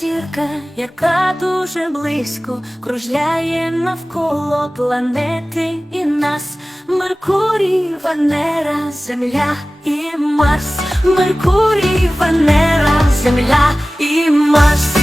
зірка, яка дуже близько кружляє навколо планети і нас. Меркурій, Венера, Земля і Марс. Меркурій, Венера, Земля і Марс.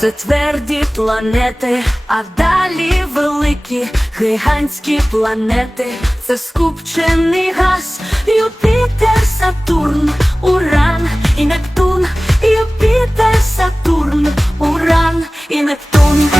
Це тверді планети, а далі великі гігантські планети. Це скупчений газ, Юпітер, Сатурн, Уран і Нептун, Юпітер, Сатурн, Уран і Нептун.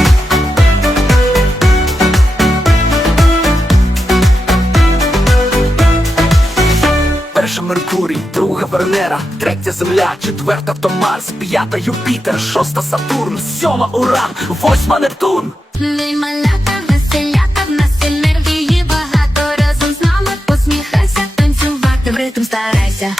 Перша Меркурій, друга Венера, третя Земля, четверта то Марс, п'ята Юпітер, шоста Сатурн, сьома Уран, восьма Нептун. Ми малята, веселята, прокидайся.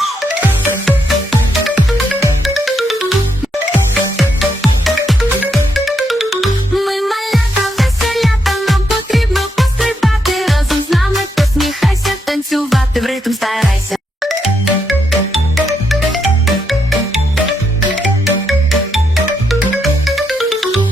Ми малята, веселята, нам потрібно пострибати. Разом з нами посміхайся, танцювати в ритм старайся.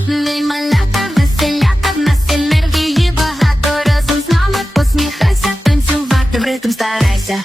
Ми малята, веселята, в нас енергії багато. Разом з нами посміхайся, танцювати в ритм старайся.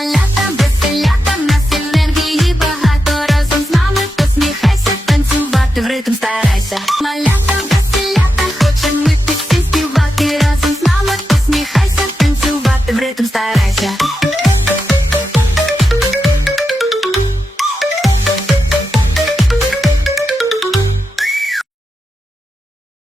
my life